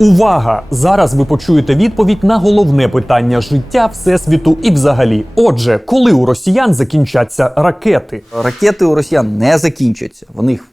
Увага! Зараз ви почуєте відповідь на головне питання життя, всесвіту і взагалі. Отже, коли у росіян закінчаться ракети? Ракети у росіян не закінчаться. Вони їх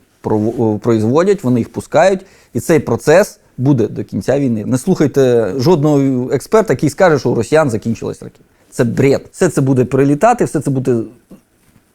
производять, вони їх пускають, і цей процес буде до кінця війни. Не слухайте жодного експерта, який скаже, що у росіян закінчилась ракета. Це бред. Все це буде прилітати, все це буде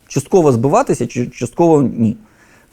частково збиватися, частково ні.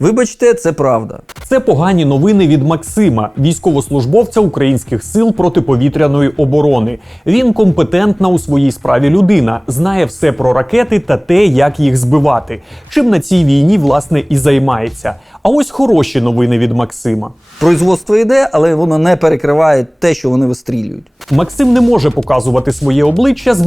Вибачте, це правда. Це погані новини від Максима, військовослужбовця українських сил протиповітряної оборони. Він компетентна у своїй справі людина, знає все про ракети та те, як їх збивати. Чим на цій війні власне і займається. А ось хороші новини від Максима. Производство йде, але воно не перекриває те, що вони вистрілюють. Максим не може показувати своє обличчя з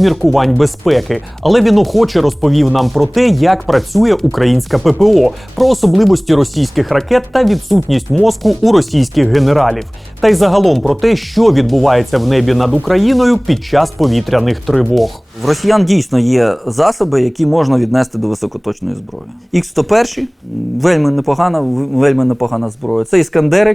міркувань безпеки, але він охоче розповів нам про те, як працює українська ППО, про особливості російських ракет та відсутність мозку у російських генералів, та й загалом про те, що відбувається в небі над Україною під час повітряних тривог. В росіян дійсно є засоби, які можна віднести до високоточної зброї. Х-101 – вельми непогана, вельми непогана зброя. Це іскандери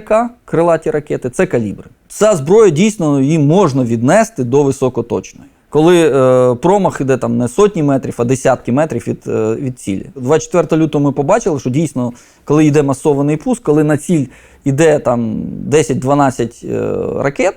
К, крилаті ракети, це калібри. Ця зброя дійсно її можна віднести до високоточної. Коли е, промах іде там не сотні метрів, а десятки метрів від, е, від цілі. 24 лютого ми побачили, що дійсно, коли йде масований пуск, коли на ціль йде там 10-12 е, ракет,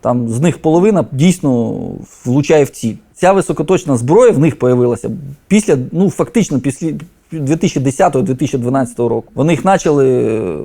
там з них половина дійсно влучає в ціль. Ця високоточна зброя в них появилася після, ну фактично після 2010-2012 року. Вони їх почали е,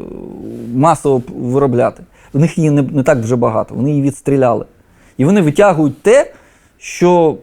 масово виробляти. В них її не, не так вже багато. Вони її відстріляли. І вони витягують те, що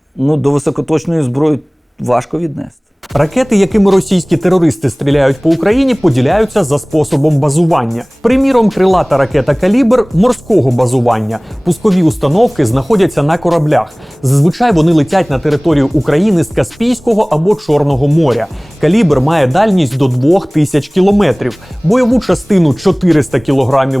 ну, до високоточної зброї важко віднести. Ракети, якими російські терористи стріляють по Україні, поділяються за способом базування. Приміром, крилата ракета Калібр морського базування. Пускові установки знаходяться на кораблях. Зазвичай вони летять на територію України з Каспійського або Чорного моря. Калібр має дальність до 2000 кілометрів, бойову частину 400 кілограмів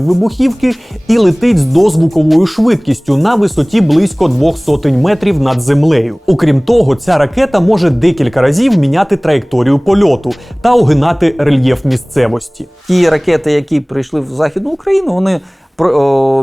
вибухівки і летить з дозвуковою швидкістю на висоті близько двох сотень метрів над землею. Окрім того, ця ракета може декілька разів міняти траєкторію польоту та огинати рельєф місцевості. Ті ракети, які прийшли в Західну Україну, вони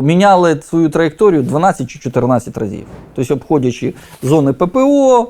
міняли свою траєкторію 12 чи 14 разів. Тобто, обходячи зони ППО,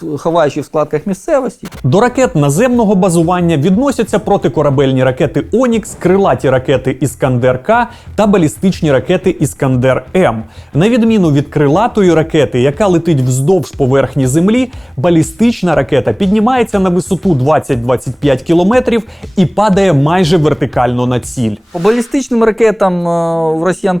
ховаючи в складках місцевості. До ракет наземного базування відносяться протикорабельні ракети Онікс, крилаті ракети Іскандер К та балістичні ракети Іскандер М. На відміну від крилатої ракети, яка летить вздовж поверхні землі, балістична ракета піднімається на висоту 20-25 кілометрів і падає майже вертикально на ціль. По балістичним ракетам е, в росіян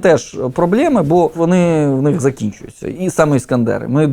теж проблеми, бо вони в них закінчуються. І саме іскандери. Ми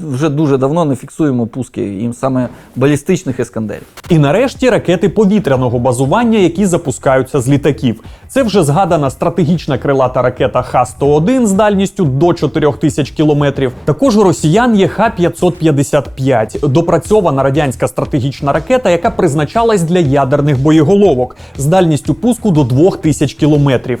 вже дуже давно не фіксуємо пуски їм саме балістичних іскандерів. І нарешті ракети повітряного базування, які запускаються з літаків. Це вже згадана стратегічна крилата ракета Х-101 з дальністю до 4000 кілометрів. Також у росіян є Х-555 – допрацьована радянська стратегічна ракета, яка призначалась для ядерних боєголовок з дальністю пуску до 2000 кілометрів.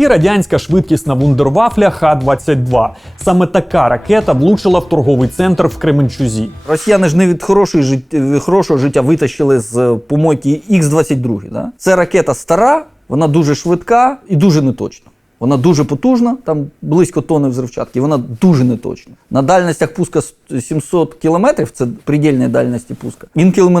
І радянська швидкісна вундервафля Х-22. Саме така ракета влучила в торговий центр в Кременчузі. Росіяни ж не від хорошої жит... хорошого життя витащили з е, помойки Х-22. Да? Це ракета стара, вона дуже швидка і дуже неточна. Вона дуже потужна, там близько тонни взривчатки, вона дуже неточна. На дальностях пуска 700 кілометрів, це предельні дальності пуска. Інколи ми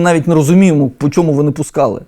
навіть не розуміємо, по чому вони пускали.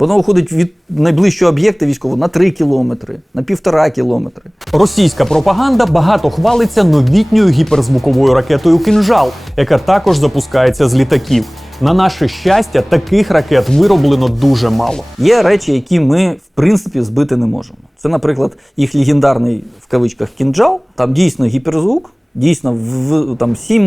Бо вона виходить від найближчого об'єкта військового на 3 кілометри, на півтора кілометри. Російська пропаганда багато хвалиться новітньою гіперзвуковою ракетою Кинжал, яка також запускається з літаків. На наше щастя, таких ракет вироблено дуже мало. Є речі, які ми в принципі збити не можемо. Це, наприклад, їх легендарний в кавичках кінджал. Там дійсно гіперзвук, дійсно в там сім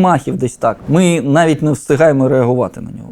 махів, десь так. Ми навіть не встигаємо реагувати на нього.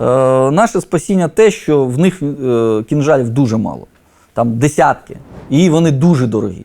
Е, наше спасіння те, що в них е, кінжалів дуже мало, там десятки, і вони дуже дорогі.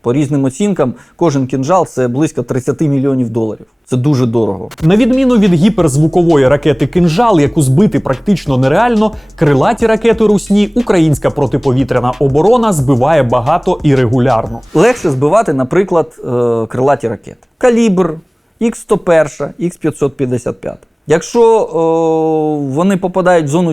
По різним оцінкам, кожен кінжал це близько 30 мільйонів доларів. Це дуже дорого. На відміну від гіперзвукової ракети Кинжал, яку збити практично нереально, крилаті ракети Русні українська протиповітряна оборона збиває багато і регулярно. Легше збивати, наприклад, е, крилаті ракети. Калібр, Х-101, Х-555. Якщо е, вони попадають в зону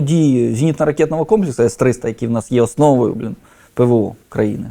дії зенітно-ракетного комплексу С-300, який в нас є основою блін, ПВО країни,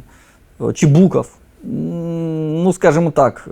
чи букав, ну, скажімо так,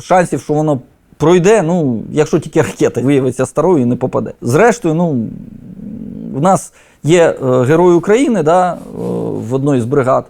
шансів, що воно пройде, ну, якщо тільки ракета виявиться старою і не попаде. Зрештою, ну, в нас є е, герой України да, в одній з бригад,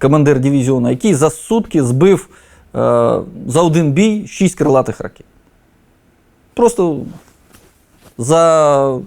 командир дивізіону, який за сутки збив е, за один бій шість крилатих ракет. Просто за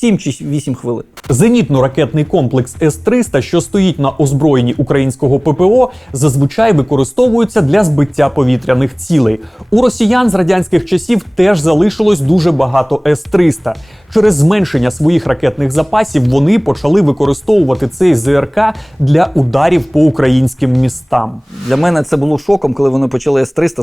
7 чи 8 хвилин. Зенітно-ракетний комплекс С-300, що стоїть на озброєнні українського ППО, зазвичай використовується для збиття повітряних цілей. У росіян з радянських часів теж залишилось дуже багато С-300. Через зменшення своїх ракетних запасів вони почали використовувати цей ЗРК для ударів по українським містам. Для мене це було шоком, коли вони почали С-300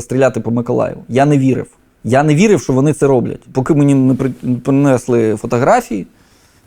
стріляти по Миколаєву. Я не вірив. Я не вірив, що вони це роблять. Поки мені не принесли фотографії,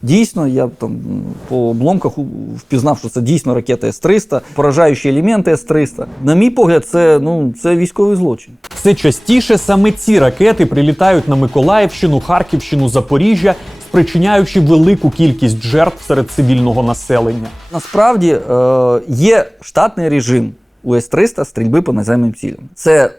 дійсно, я там по обломках впізнав, що це дійсно ракета С-300, поражаючі елементи С-300. На мій погляд, це, ну, це військовий злочин. Все частіше саме ці ракети прилітають на Миколаївщину, Харківщину, Запоріжжя, спричиняючи велику кількість жертв серед цивільного населення. Насправді е, є штатний режим у С-300 стрільби по наземним цілям. Це е,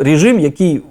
режим, який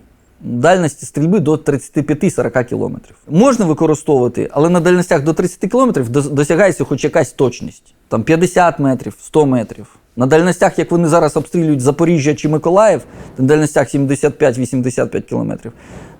дальності стрільби до 35-40 кілометрів. Можна використовувати, але на дальностях до 30 кілометрів досягається хоч якась точність. Там 50 метрів, 100 метрів. На дальностях, як вони зараз обстрілюють Запоріжжя чи Миколаїв, на дальностях 75-85 кілометрів,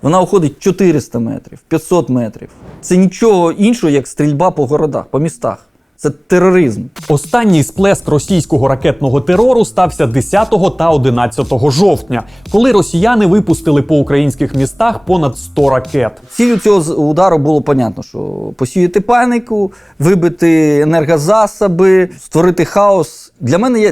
вона уходить 400 метрів, 500 метрів. Це нічого іншого, як стрільба по городах, по містах. Це тероризм. Останній сплеск російського ракетного терору стався 10 та 11 жовтня, коли росіяни випустили по українських містах понад 100 ракет. Цілю цього удару було понятно, що посіяти паніку, вибити енергозасоби, створити хаос. Для мене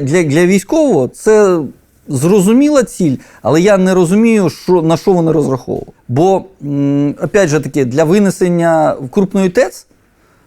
для, для військового це зрозуміла ціль, але я не розумію, що, на що вони розраховували. Бо, м, опять же таки, для винесення в крупної ТЕЦ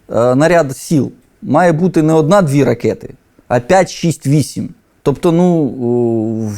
е, наряд сіл має бути не одна-дві ракети, а 5, 6, 8. Тобто, ну,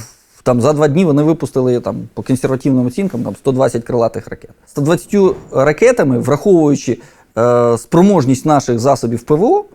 там за два дні вони випустили там, по консервативним оцінкам там, 120 крилатих ракет. 120 ракетами, враховуючи е, спроможність наших засобів ПВО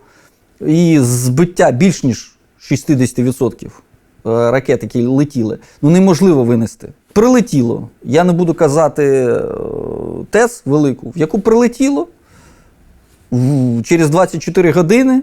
і збиття більш ніж 60% е, ракет, які летіли, ну неможливо винести. Прилетіло. Я не буду казати е, ТЕС велику, в яку прилетіло, через 24 години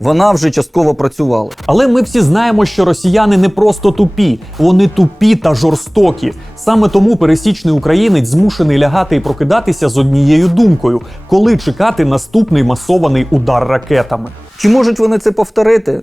вона вже частково працювала. Але ми всі знаємо, що росіяни не просто тупі, вони тупі та жорстокі. Саме тому пересічний українець змушений лягати і прокидатися з однією думкою, коли чекати наступний масований удар ракетами. Чи можуть вони це повторити?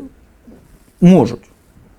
Можуть.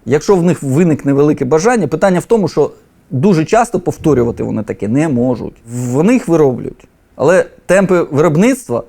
Якщо в них виникне велике бажання, питання в тому, що дуже часто повторювати вони таке не можуть. Вони їх вироблюють. Але темпи виробництва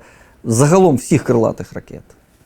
загалом всіх крилатих ракет,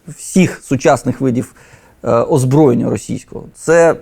всіх сучасних видів е, озброєння російського, це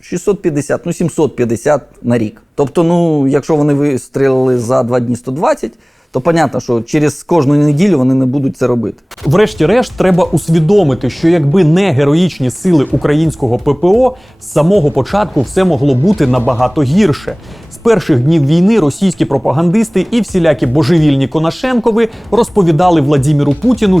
650, ну 750 на рік. Тобто, ну, якщо вони вистрілили за два дні 120, то понятно, що через кожну неділю вони не будуть це робити. Врешті-решт, треба усвідомити, що якби не героїчні сили українського ППО, з самого початку все могло бути набагато гірше. З перших днів війни російські пропагандисти і всілякі божевільні Конашенкови розповідали Владіміру Путіну,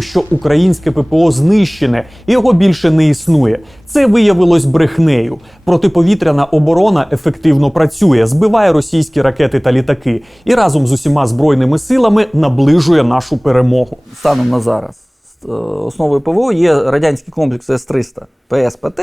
що українське ППО знищене і його більше не існує. Це виявилось брехнею. Протиповітряна оборона ефективно працює, збиває російські ракети та літаки і разом з усіма збройними силами наближує нашу перемогу. станом на зараз е, основою ПВО є радянський комплекс С-300 ПСПТ,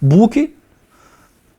Буки.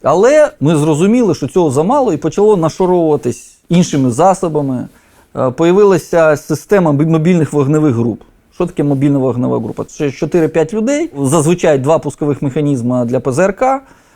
Але ми зрозуміли, що цього замало і почало нашоровуватись іншими засобами. Е, Появилася система мобільних вогневих груп. Що таке мобільна вогнева група? Це 4-5 людей, зазвичай два пускових механізми для ПЗРК,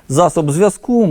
засоб зв'язку, е,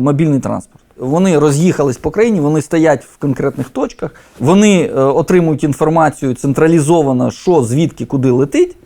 мобільний транспорт. Вони роз'їхались по країні, вони стоять в конкретних точках, вони е, отримують інформацію централізовано, що звідки куди летить,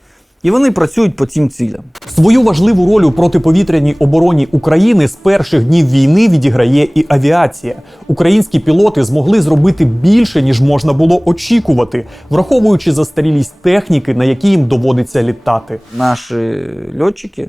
і вони працюють по цим цілям. Свою важливу роль у протиповітряній обороні України з перших днів війни відіграє і авіація. Українські пілоти змогли зробити більше, ніж можна було очікувати, враховуючи застарілість техніки, на якій їм доводиться літати. Наші льотчики,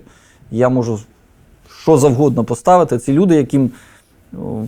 я можу що завгодно поставити. Це люди, яким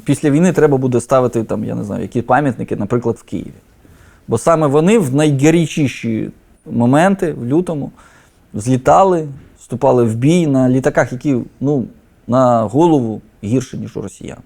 після війни треба буде ставити там, я не знаю, які пам'ятники, наприклад, в Києві. Бо саме вони в найгарячіші моменти в лютому злітали, вступали в бій на літаках, які ну, на голову гірше, ніж у росіян.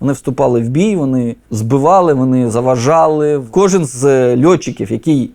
Вони вступали в бій, вони збивали, вони заважали. Кожен з е, льотчиків, який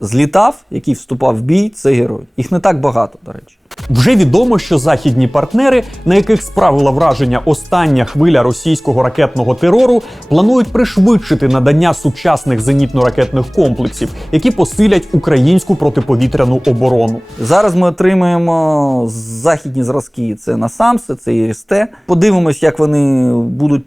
злітав, який вступав в бій, це герой. Їх не так багато, до речі. Вже відомо, що західні партнери, на яких справила враження остання хвиля російського ракетного терору, планують пришвидшити надання сучасних зенітно-ракетних комплексів, які посилять українську протиповітряну оборону. Зараз ми отримаємо західні зразки. Це Насамси, це Ірісте. Подивимось, як вони будуть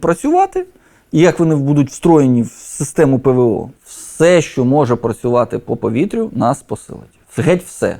працювати і як вони будуть встроєні в систему ПВО. Все, що може працювати по повітрю, нас посилить. Геть все.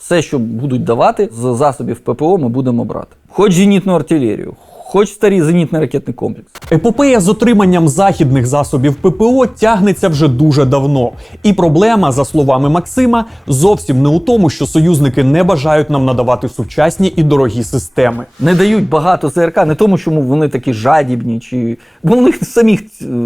Все, що будуть давати з засобів ППО, ми будемо брати. Хоч зенітну артилерію, хоч старий зенітний ракетний комплекс. Епопея з отриманням західних засобів ППО тягнеться вже дуже давно. І проблема, за словами Максима, зовсім не у тому, що союзники не бажають нам надавати сучасні і дорогі системи. не дають багато ЗРК, не тому, що вони такі жадібні, чи бо у них самих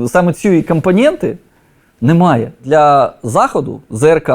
саме цієї компоненти немає. Для Заходу ЗРК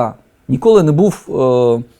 ніколи не був е,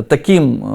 таким е,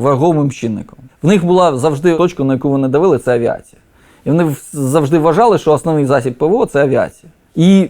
ваговим чинником. В них була завжди точка, на яку вони давили, це авіація. І вони завжди вважали, що основний засіб ПВО це авіація. І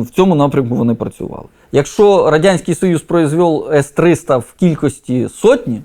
в цьому напрямку вони працювали. Якщо Радянський Союз произвів С-300 в кількості сотні,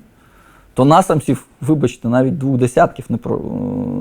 то насамсів, вибачте, навіть двох десятків не, про, е,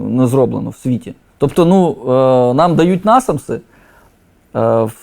не зроблено в світі. Тобто, ну, е, нам дають насамси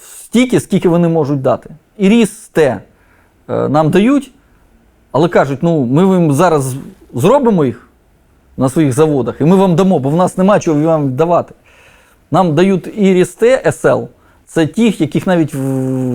стільки, скільки вони можуть дати. І ріс те нам дають, але кажуть, ну, ми їм зараз зробимо їх на своїх заводах, і ми вам дамо, бо в нас нема чого вам віддавати. Нам дають Іріс Т СЛ. Це тих, яких навіть в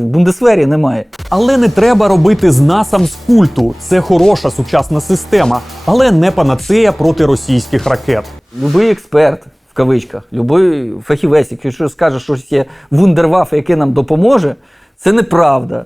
Бундесвері немає. Але не треба робити з насам з культу. Це хороша сучасна система, але не панацея проти російських ракет. Любий експерт, в кавичках, любий фахівець, який скаже, що є вундерваф, яке нам допоможе, це неправда.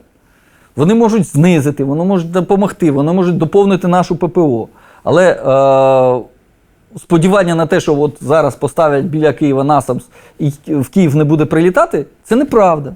Вони можуть знизити, вони можуть допомогти, вони можуть доповнити нашу ППО. Але е, сподівання на те, що от зараз поставлять біля Києва насамс і в Київ не буде прилітати, це неправда.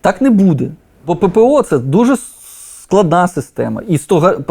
Так не буде. Бо ППО це дуже складна система. І 100%,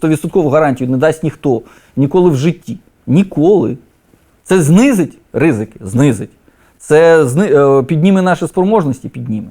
100% гарантію не дасть ніхто ніколи в житті. Ніколи. Це знизить ризики, знизить. Це е, підніме наші спроможності, підніме.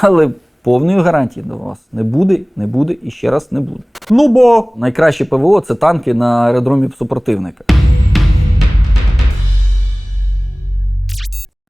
Але повної гарантії до вас не буде, не буде і ще раз не буде. Ну бо Найкраще ПВО це танки на аеродромі супротивника.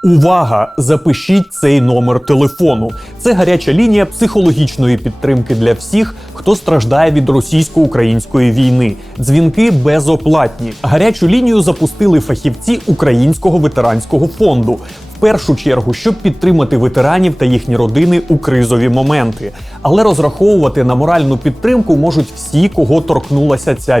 Увага! Запишіть цей номер телефону. Це гаряча лінія психологічної підтримки для всіх, хто страждає від російсько-української війни. Дзвінки безоплатні. Гарячу лінію запустили фахівці Українського ветеранського фонду. В першу чергу, щоб підтримати ветеранів та їхні родини у кризові моменти. Але розраховувати на моральну підтримку можуть всі, кого торкнулася ця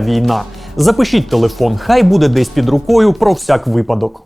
війна. Запишіть телефон, хай буде десь під рукою про всяк випадок.